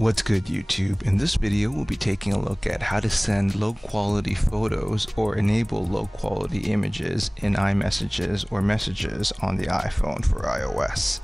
What's good YouTube? In this video we'll be taking a look at how to send low quality photos or enable low quality images in iMessages or messages on the iPhone for iOS.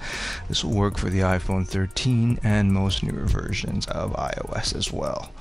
This will work for the iPhone 13 and most newer versions of iOS as well.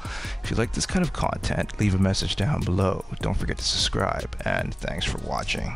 If you like this kind of content, leave a message down below. Don't forget to subscribe and thanks for watching.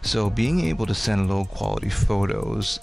So being able to send low quality photos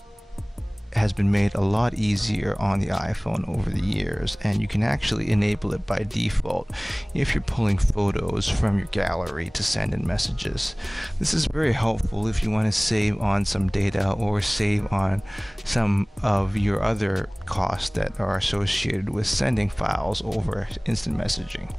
has been made a lot easier on the iPhone over the years and you can actually enable it by default if you're pulling photos from your gallery to send in messages. This is very helpful if you want to save on some data or save on some of your other costs that are associated with sending files over instant messaging.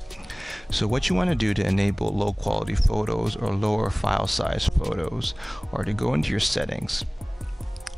So what you want to do to enable low quality photos or lower file size photos are to go into your settings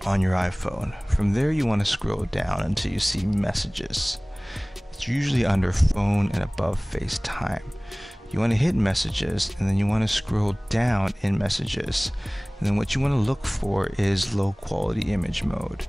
on your iPhone. From there you want to scroll down until you see messages. It's usually under phone and above FaceTime. You want to hit messages and then you want to scroll down in messages. And then what you want to look for is low quality image mode.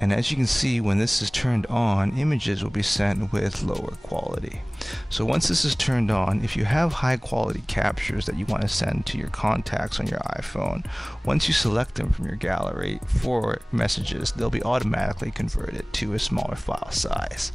And as you can see, when this is turned on, images will be sent with lower quality. So once this is turned on, if you have high quality captures that you want to send to your contacts on your iPhone, once you select them from your gallery for messages, they'll be automatically converted to a smaller file size.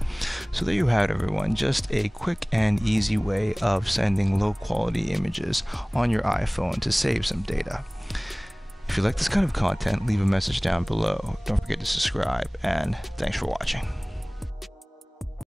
So there you have it everyone, just a quick and easy way of sending low quality images on your iPhone to save some data. If you like this kind of content, leave a message down below. Don't forget to subscribe, and thanks for watching.